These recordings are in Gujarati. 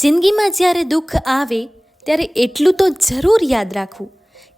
જિંદગીમાં જ્યારે દુઃખ આવે, ત્યારે એટલું તો જરૂર યાદ રાખવું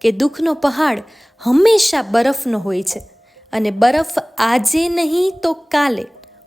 કે દુઃખનો પહાડ હંમેશા બરફનો હોય છે. અને બરફ આજે નહીં તો કાલે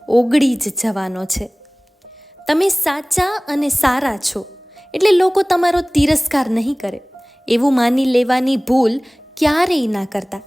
ઓગળી જ જવાનો છે. તમે સાચા અને સારા છો, એટલે લોકો તમારો તિરસ્કાર નહીં કરે. એવું માની લેવાની ભૂલ ક્યારેય ના કરતા.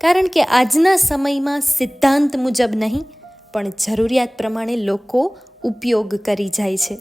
કારણ કે આજના સમયમાં સિદ્ધાંત મુજબ નહીં, પણ જરૂરિયાત પ્રમાણે લોકો ઉપયોગ કરી જાય છે.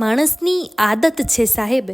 માણસની આદત છે સાહેબ.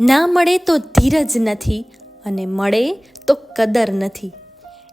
ના મળે તો ધીરજ નથી અને મળે તો કદર નથી.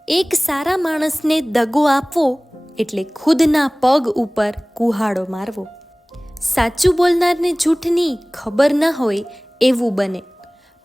એક સારા માણસને દગો આપવો એટલે ખુદના પગ ઉપર કુહાડો મારવો. સાચું બોલનારને જૂઠની ખબર ન હોય એવું બને.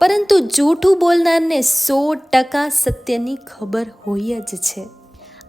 પરંતુ જૂઠું બોલનારને સો ટકા સત્યની ખબર હોય જ છે.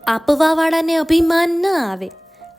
આપવાવાળાને અભિમાન ન આવે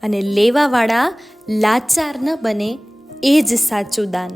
અને લેવાવાળા લાચાર ન બને એ જ સાચું દાન.